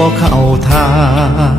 บ่เข้าทาง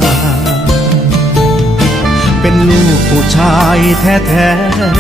เป็นลูกผู้ชายแท้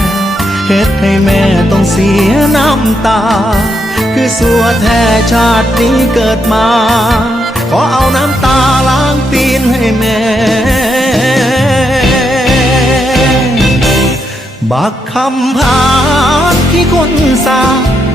ๆเฮ็ดให้แม่ต้องเสียน้ำตา คือสัวแท้ชาตินี้เกิดมา ขอเอาน้ำตาล้างตีนให้แม่ บักคำพานที่คนสา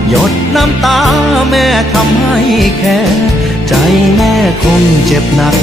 หยดน้ำตาแม่ทำให้แค่ ใจแม่คงเจ็บหนัก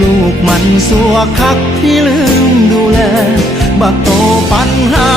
ลูกมันสัวคักที่ลืมดูแล บักโตปัญหา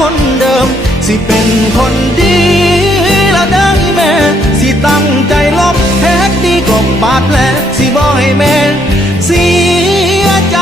คนเดิม สิเป็นคนดีละได้แม่ สิตั้งใจลบแท็กดีกลบบาดแผลสิบ่ให้แม่เสียใจ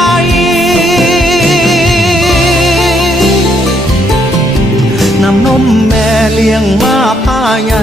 น้ำนมแม่เลี้ยงมาผ้าใหญ่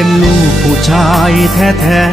เป็นลูกผู้ชายแท้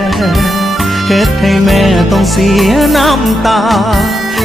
ๆเฮ็ดให้แม่ต้องเสียน้ำตา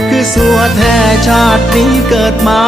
คือสัวแท้ชาตินี้เกิดมา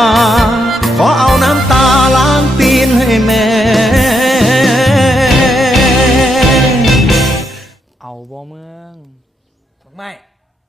ขอเอาน้ำตาล้างตีนให้แม่ เอาบ่เมืองไม่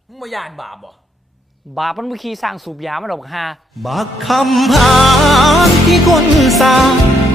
มึงบ่ยานบาปบ่บาปมันบ่ขี่สร้างสูบยามาดอกฮาบักคำพานที่คนสา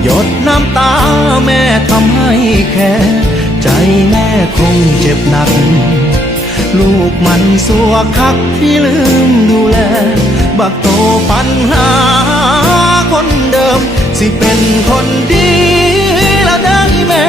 หยดน้ำตาแม่ ทำให้แค่ใจแม่คงเจ็บหนัก ลูกมันสัวคักที่ลืมดูแล บักโตปัญหาคนเดิม สิเป็นคนดีละได้แม่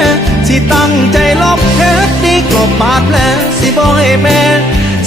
สิตั้งใจลบเพชรดีกลบบาดแผลสิบ่ให้แม่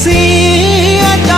เสียใจ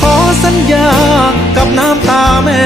ขอสัญญากับน้ำตาแม่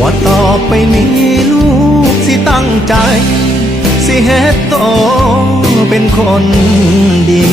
ว่าต่ อไปนี้ลูกสิตั้งใจ สิเฮ็ดโตเป็นคนดี